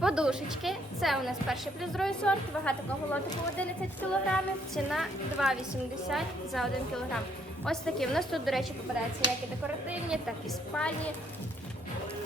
Подушечки. Це у нас перший плюс другий сорт. Вага такого лотику 11 кг. Ціна 2,80 за 1 кг. Ось такі. У нас тут, до речі, попадаються як і декоративні, так і спальні.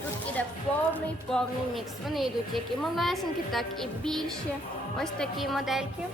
Тут іде повний повний мікс. Вони йдуть як і малесенькі, так і більші. Ось такі модельки.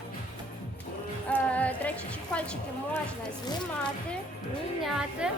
Е, До речі, чехольчики можна знімати, міняти.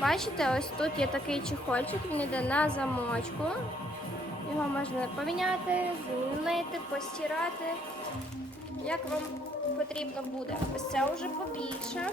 Бачите, ось тут є такий чехольчик, він йде на замочку. Його можна поміняти, змінити, постирати. Як вам потрібно буде. Ось це вже побільше.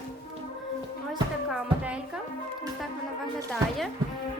Ось така моделька. Ось так вона виглядає.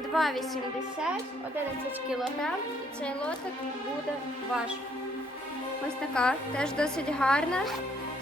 2,80, 11 кг. І цей лотик буде ваш. Ось така, теж досить гарна.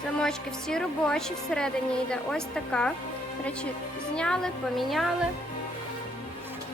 Замочки всі робочі, всередині йде ось така. Речі, зняли, поміняли.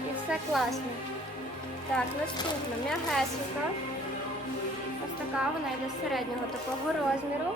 І все класно. Так, наступна м'ягесенька. Ось така, вона йде середнього такого розміру.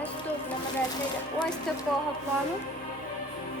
Наступна моделька йде ось такого плану.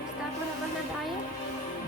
Ось так вона виглядає.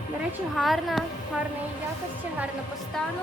До речі, гарна, гарної якості, гарна по стану.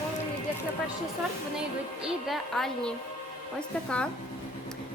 Ну, Як на перший сорт вони йдуть ідеальні. Ось така.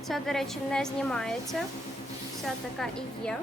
Ця, до речі, не знімається. Вся така і є.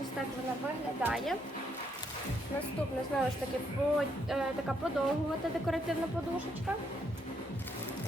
Ось так вона виглядає. Наступна, знову ж таки, по, е, така подовгувата декоративна подушечка.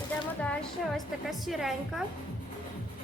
Йдемо далі. Ось така сіренька.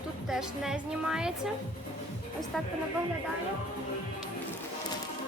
Тут теж не знімається. Ось так вона виглядає.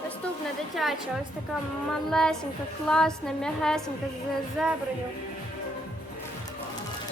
Наступна дитяча, ось така малесенька, класна, м'ягесенька з зеброю.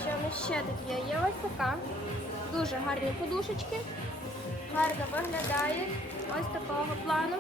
Що нас ще тут є? Є ось така. Дуже гарні подушечки. Гарно виглядає. Ось такого плану.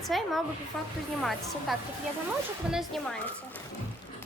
Цей мав би по факту зніматися. Так, тут є замочок, воно знімається.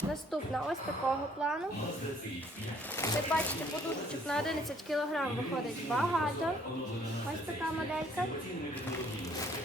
Наступна ось такого плану. Як бачите, подушечок на 11 кг виходить багато. Ось така моделька.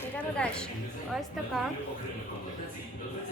Йдемо далі. Ось така.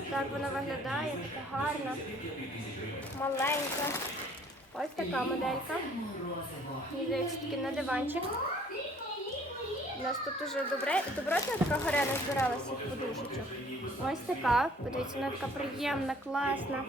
Так вона виглядає, така гарна, маленька. Ось така моделька. Здається, таки на диванчик. У нас тут уже добре, добротна така горена збиралася цих подушечок. Ось така. Подивіться, вона така приємна, класна.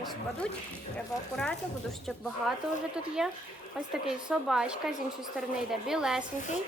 Розпадуть. Треба акуратно, подушечок багато вже тут є. Ось такий собачка, з іншої сторони йде білесенький.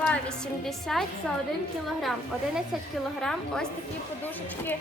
2,80 за 1 кг. 11 кг. Ось такі подушечки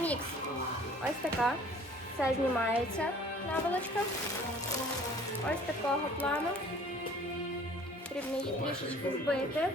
мікс. Ось така. Це знімається наволочка. Ось такого плану. Потрібно її трішечки збити.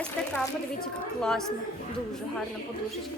Ось така, подивіться, яка класна. Дуже гарна подушечка.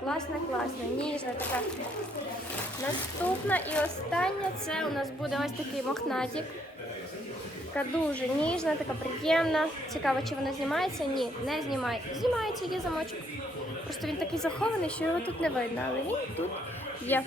Класна, класна, ніжна така. Наступна і остання це у нас буде ось такий мохнатик. Така дуже ніжна, така приємна. Цікаво, чи вона знімається? Ні, не знімається. Знімається, є замочок. Просто він такий захований, що його тут не видно, але він тут є.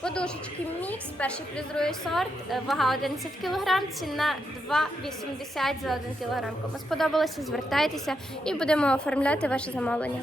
Подушечки мікс, перший плюс другий сорт, е, вага 11 кг, ціна 2,80 за 1 кг. Кому сподобалося, звертайтеся і будемо оформляти ваше замовлення.